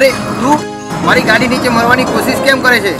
અરે તું મારી ગાડી નીચે મરવાની કોશિશ કેમ કરે છે?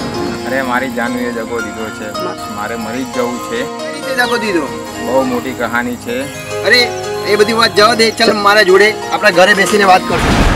અરે મારી જાનવીએ દગો દીધો છે. મારે મરી જ જવું છે. રીતે દાખો દીધો? બહુ મોટી કહાની છે. અરે એ બધી વાત જવા દે. ચાલ મારા જોડે આપણા ઘરે બેસીને વાત કરશું.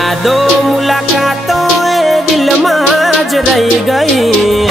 હો યાદો મુલાકાતો એ દિલમાં જ રહી ગઈ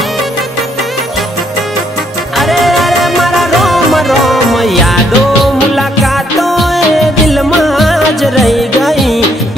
અરે અરે મારા રોમ રોમ યાદો મુલાકાતો એ દિલમાં જ રહી ગઈ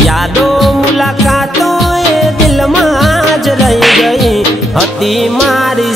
યાદો મુલાકાતો એ દિલમાં જ રહી ગઈ હતી મારી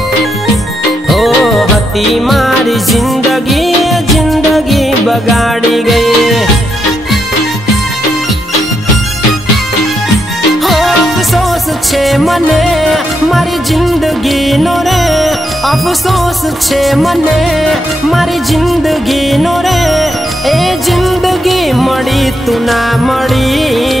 મને, મારી જિંદગીનો રે. અફસોસ છે મને, મારી જિંદગીનો રે. એ જિંદગી મળી તું ના મળી.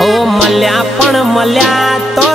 ઓ મળ્યા પણ મળ્યા તો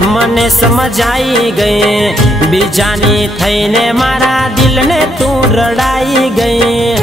મને સમજાઈ ગઈ. બીજાની થઈને મારા દિલને તું રડાઈ ગઈ.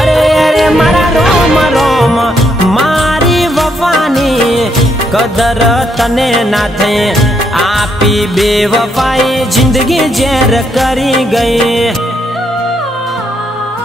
અરે અરે, મારા રોમ રોમ, મારી વફાની કદર તને ના થઈ. આપી બે વફાઈ જિંદગી ઝેર કરી ગઈ.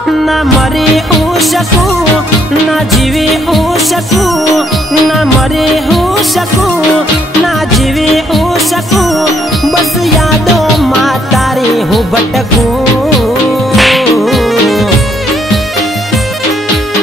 ના મરી હું શકું, ના જીવી હું શકું, ના મરી હું શકું, ના જીવી હું શકું. બસ યાદો માં તારી હું ભટકું.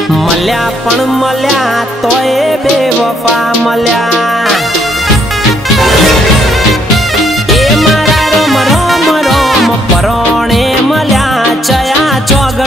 મળ્યા પણ મળ્યા તોય બે વફા મળ્યા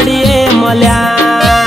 ચોગડીએ મળ્યા.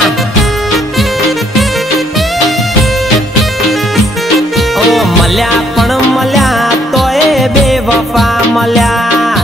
ઓ મળ્યા પણ મળ્યા તોય બે વફા મળ્યા.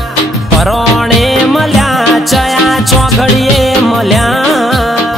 પરોણે મળ્યા ચયા ચોગડીએ મળ્યા.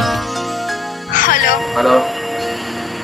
હલો. હલો.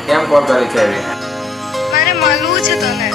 કેમ કોલ કરે છે હવે? મારે મળવું છે તને.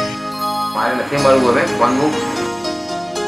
મારે નથી મળવું હવે ફોન મૂક.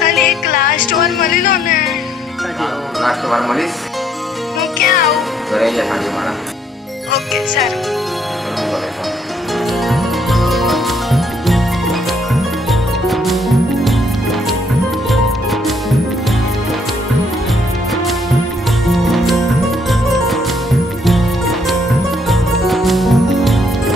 ખાલી એક લાસ્ટ વાર મળી લો ને. લાસ્ટ વાર મળીશ. હું ક્યાં આવું ઘરે અહીંયા સાંજે મારા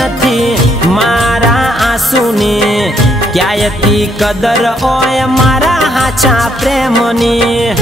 નથી મારા આંસુની. ક્યાંયથી કદર હોય મારા હાચા પ્રેમની.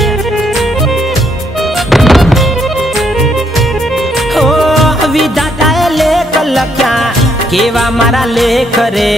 લેખ લખ્યા. કેવા મારા લેખ રે?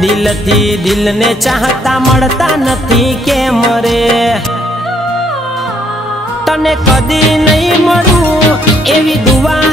દિલથી દિલને ચાહતા મળતા નથી કે મરે તને કદી નહીં મળું એવી દુવા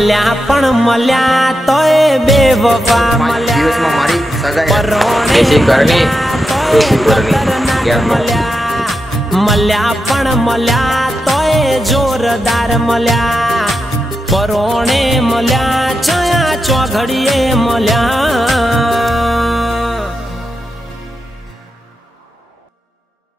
મળ્યા પણ મળ્યા તોય બે વફા મળ્યા. મારી સગાઈ મળ્યા. પણ મળ્યા તોય જોરદાર મળ્યા. પરોણે મળ્યા ચયા ચોઘડીએ મળ્યા.